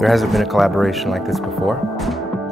There hasn't been a collaboration like this before.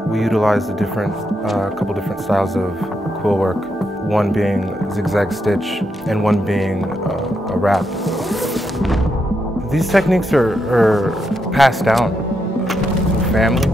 We utilized a different, uh, couple different styles of quill work, one being zigzag stitch and one being uh, a wrap. These techniques are, are passed down through family.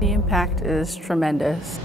The impact is tremendous.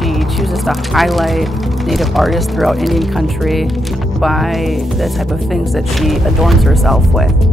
She chooses to highlight Native artists throughout Indian country by the type of things that she adorns herself with.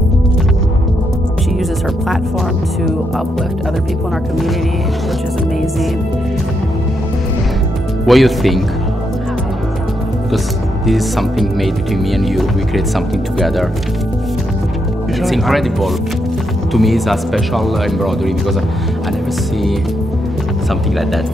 She uses her platform to uplift other people in our community, which is amazing. What do you think? Because this is something made between me and you. We create something together. It's incredible. To me, it's a special embroidery because I never see something like that.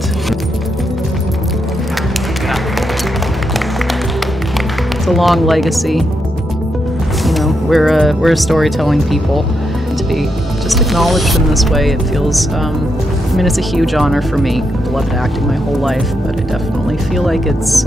It's a long legacy. You know, we're a, we're a storytelling people. To be just acknowledged in this way, it feels, um, I mean, it's a huge honor for me. I've loved acting my whole life, but I definitely feel like it's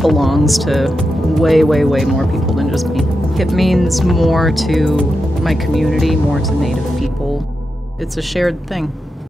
belongs to way, way, way more people than just me. It means more to my community, more to Native people. It's a shared thing.